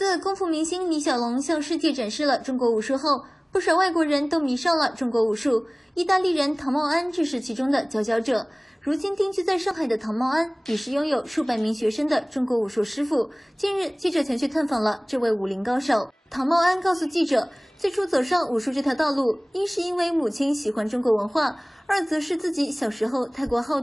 自功夫明星李小龙向世界展示了中国武术后，不少外国人都迷上了中国武术。意大利人唐茂安就是其中的佼佼者。如今定居在上海的唐茂安，已是拥有数百名学生的中国武术师傅。近日，记者前去探访了这位武林高手。唐茂安告诉记者，最初走上武术这条道路，一是因为母亲喜欢中国文化，二则是自己小时候太过好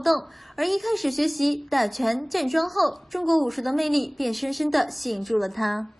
动。而一开始学习打拳、站桩后，中国武术的魅力便深深地吸引住了他。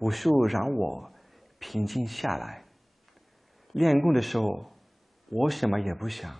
武术让我平静下来。练功的时候，我什么也不想，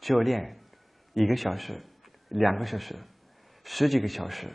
就练一个小时、两个小时、十几个小时，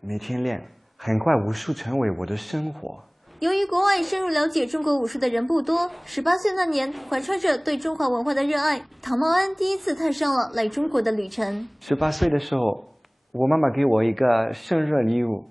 每天练。很快，武术成为我的生活。由于国外深入了解中国武术的人不多，十八岁那年，怀揣着对中华文化的热爱，唐茂安第一次踏上了来中国的旅程。十八岁的时候，我妈妈给我一个生日礼物。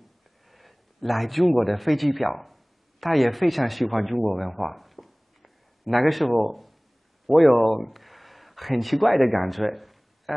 来中国的飞机票，他也非常喜欢中国文化。那个时候，我有很奇怪的感觉，呃，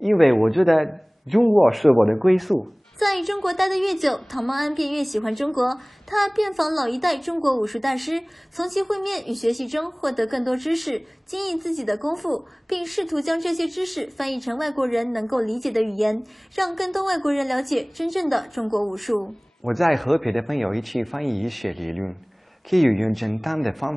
因为我觉得中国是我的归宿。在中国待得越久，唐茂安便越喜欢中国。他遍访老一代中国武术大师，从其会面与学习中获得更多知识，精益自己的功夫，并试图将这些知识翻译成外国人能够理解的语言，让更多外国人了解真正的中国武术。我在和别的朋友一起翻译一些理论，可以用简单的方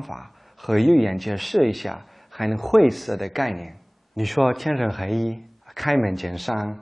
法和语言解释一下很晦涩的概念。你说天人合一、开门见山、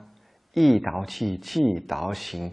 一刀气、气刀行，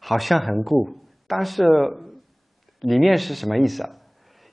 好像很酷，但是里面是什么意思？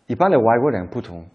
一般的外国人不懂，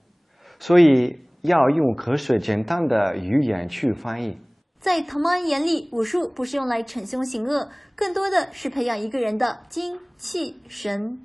所以要用科学简单的语言去翻译。在唐茂安眼里，武术不是用来逞凶行恶，更多的是培养一个人的精气神。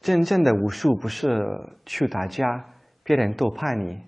真正的武术不是去打架，别人都怕你，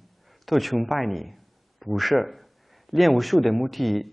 都崇拜你，不是。练武术的目的，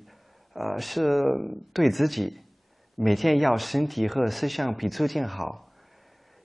呃，是对自己，每天要身体和思想比昨天好，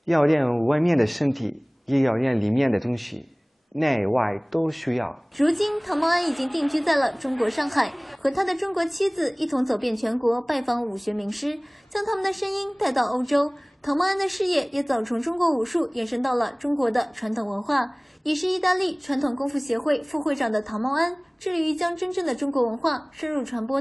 要练外面的身体，也要练里面的东西。内外都需要。如今，唐茂安已经定居在了中国上海，和他的中国妻子一同走遍全国，拜访武学名师，将他们的声音带到欧洲。唐茂安的事业也早从中国武术延伸到了中国的传统文化。已是意大利传统功夫协会副会长的唐茂安，致力于将真正的中国文化深入传播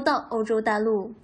到欧洲大陆。